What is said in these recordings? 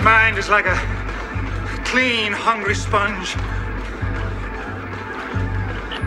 This mind is like a clean, hungry sponge.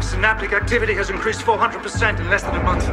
Synaptic activity has increased 400% in less than a month.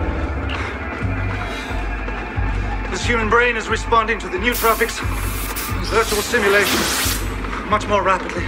This human brain is responding to the nootropics and virtual simulations much more rapidly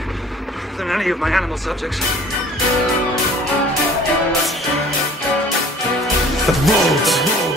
than any of my animal subjects. The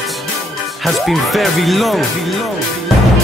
has been very long.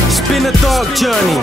It's been a dark journey.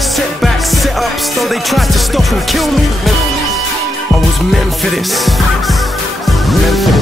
Setbacks, setups, though they tried to stop and kill me. I was meant for this. Meant for this.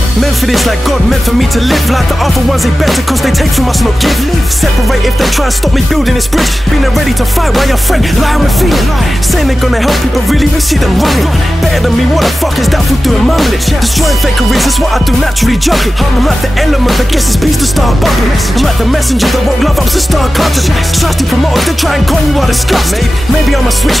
Meant for this like God meant for me to live. Like the other ones they better cause they take from us not give. Separate if they try and stop me building this bridge. Being ready to fight while you're afraid Lying with fear. Saying they're gonna help people really we see them running. Better than me what the fuck is that for doing mumbling? Destroying fakeries that's what I do naturally juggling. I'm like the element that gets his piece to start bubbling. I'm like the messenger that won't love I'm to start cutting Trusty promoters they try and you Maybe I'm a switch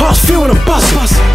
past feeling and buzz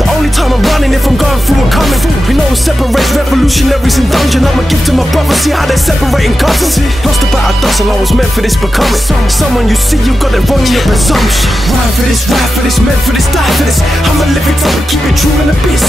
The only time I'm running if I'm going through and coming We know it separates revolutionaries and dungeon I'ma give to my brother, see how they're separating cousins. Lost about a dozen, I was meant for this becoming. Someone you see, you got it wrong in your presumption. Rhyme for this, ride for this, meant for this, die for this. I'ma live it up and keep it true in the biz.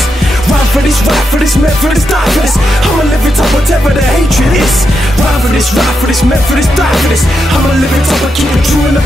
Rhyme for this, ride for this, meant for this, die for this. I'ma live it up, whatever the hatred is. Rhyme for this, ride for this, meant for this, die for this. I'ma live it up and keep it true in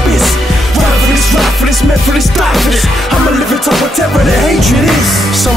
for meant die.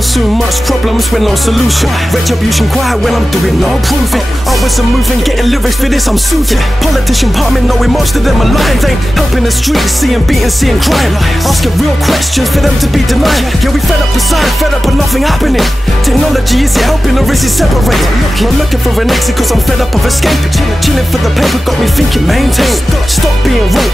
Some assume much problems with no solution. Retribution quiet when I'm doing no proving. Always a moving, getting lyrics for this, I'm soothing. Politician parliament knowing most of them are lying. They ain't helping the streets, seeing beating, seeing crime. Asking real questions for them to be denied. Yeah, we fed up beside, fed up, but nothing happening. Technology, is it helping or is it separating? Not looking for an exit cause I'm fed up of escaping. Chilling for the paper got me thinking, maintain. Stop being wrong,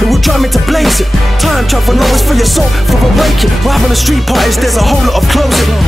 it will drive me to blaze it. Time travel always for your soul, for awakening. We're having a street parties, there's a whole lot of closing.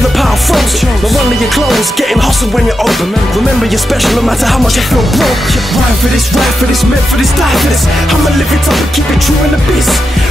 The power frozen. No wonder your clothes getting hustled when you're open. Remember you're special no matter how much you feel broke. Rhyme for this, ride for this, meant for this, die for this. I'ma live it up and keep it true in the biz.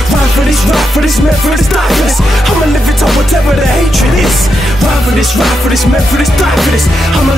Rhyme for this, ride for this, meant for this, die for this. I'ma live it up whatever the hatred is. Rhyme for this, ride for this, meant for this, die for this. I'ma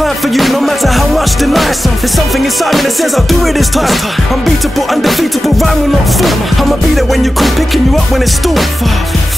time for you no matter how much deny. There's something inside me that says I'll do it this time. Unbeatable, undefeatable, rhyme will not fall. I'ma be there when you call, picking you up when it's storm.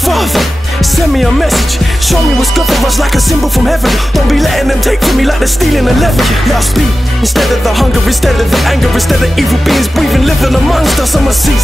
Father, send me a message. Show me what's good for us like a symbol from heaven. Don't be letting them take from me like they're stealing a lever. Yeah, I speak instead of the hunger, instead of the anger, instead of evil beings breathing, living amongst us. I'ma see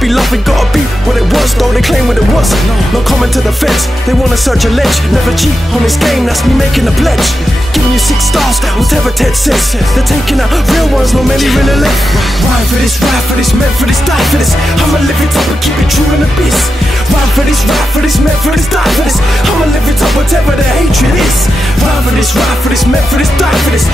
be loving, gotta be what it was, Don't they claim what it was. No comment to the fence, they wanna search a ledge. Never cheat on this game, that's me making a pledge. Giving you six stars, whatever Ted says. They're taking out real ones, not many really left. Rhyme for this, ride for this, meant for this, die for this. I'ma live it up and keep it true in the beast. Rhyme for this, ride for this, meant for this, die for this. I'ma live it up, whatever the hatred is. Rhyme for this, ride for this, meant for this, die for this.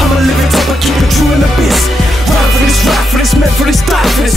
I'ma live it up and keep it true in the beast. Rhyme for this, ride for this, meant for this, die for this.